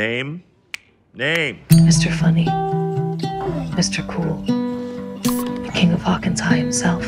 Name? Name. Mr. Funny, Mr. Cool, the King of Hawkins High himself.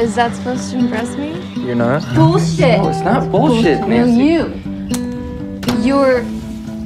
Is that supposed to impress me? You're not? Bullshit. No, it's not bullshit, No, Nancy. you. You're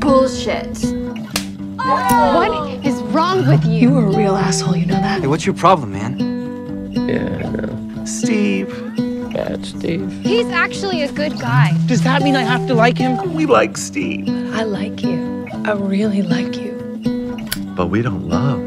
bullshit. What is wrong with you? You were a real asshole, you know that? Hey, what's your problem, man? Yeah, I know. Steve. Bad Steve. He's actually a good guy. Does that mean I have to like him? We like Steve. I like you. I really like you. But we don't love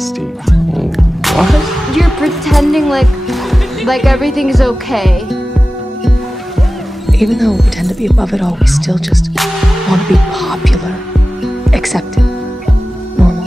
Steve. What? You're pretending like like everything's okay. Even though we pretend to be above it all, we still just want to be popular, accepted, normal.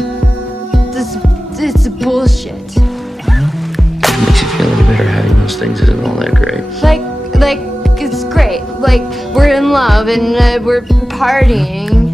This it's bullshit. It makes you feel any better having those things isn't all that great. Like like it's great. Like we're in love and uh, we're partying.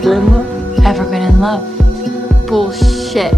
Have you Like we're in love? ever been in love? Bullshit.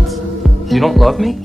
You don't love me?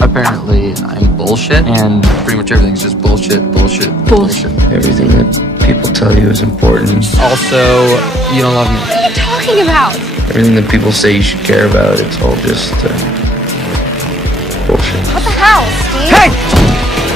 Apparently, I'm bullshit, and pretty much everything's just bullshit, bullshit, Bullshit. Everything that people tell you is important. Also, you don't love me. What are you talking about? Everything that people say you should care about, it's all just uh, bullshit. What the hell, Steve? Hey!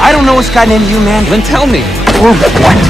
I don't know what's got into you, man. Then tell me. Or what?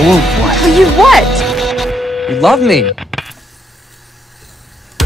Or what? You what? You love me.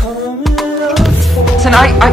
Listen, I, I,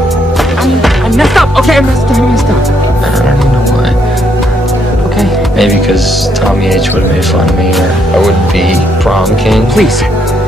I, I messed up. Okay, I messed up. I messed up. I don't even know why. Okay. Maybe because Tommy H would have made fun of me, or I wouldn't be prom king. Please.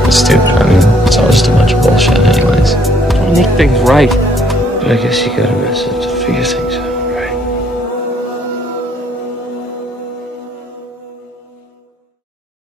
It's stupid. I mean, it's all just a bunch of bullshit, anyways. To make things right. But I guess you gotta miss it